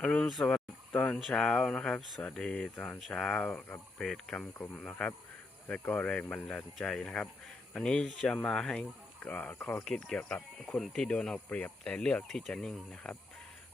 อรุณสวัสดิ์ตอนเช้านะครับ สวัสดีตอนเช้ากับเพจคำคมนะครับ และก็แรงบันดาลใจนะครับ วันนี้จะมาให้ข้อคิดเกี่ยวกับคนที่โดนเอาเปรียบแต่เลือกที่จะนิ่งนะครับ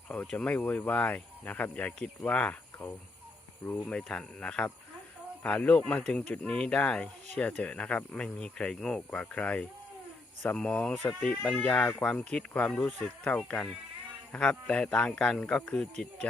เขาจะไม่โวยวายนะครับ อย่าคิดว่าเขารู้ไม่ทันนะครับ ผ่านโลกมาถึงจุดนี้ได้เชื่อเถอะนะครับ ไม่มีใครโง่กว่าใคร สมองสติปัญญาความคิดความรู้สึกเท่ากัน นะครับ แต่ต่างกันก็คือจิตใจ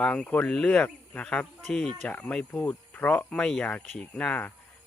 บางคนเลือกนะครับที่จะไม่พูด เพราะไม่อยากฉีกหน้า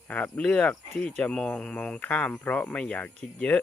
นะครับเลือกที่จะมองมองข้าม เพราะไม่อยากคิดเยอะ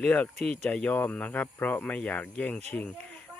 เลือกที่จะยอมนะครับ เพราะไม่อยากแย่งชิง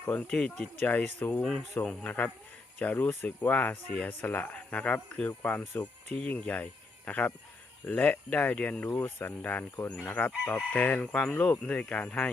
คนที่จิตใจสูงส่งนะครับ จะรู้สึกว่าเสียสละนะครับ คือความสุขที่ยิ่งใหญ่นะครับ และได้เรียนรู้สันดานคนนะครับ ตอบแทนความโลภด้วยการให้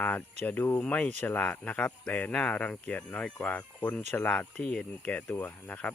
อาจจะดูไม่ฉลาดนะครับ แต่น่ารังเกียจน้อยกว่าคนฉลาดที่เห็นแก่ตัวนะครับ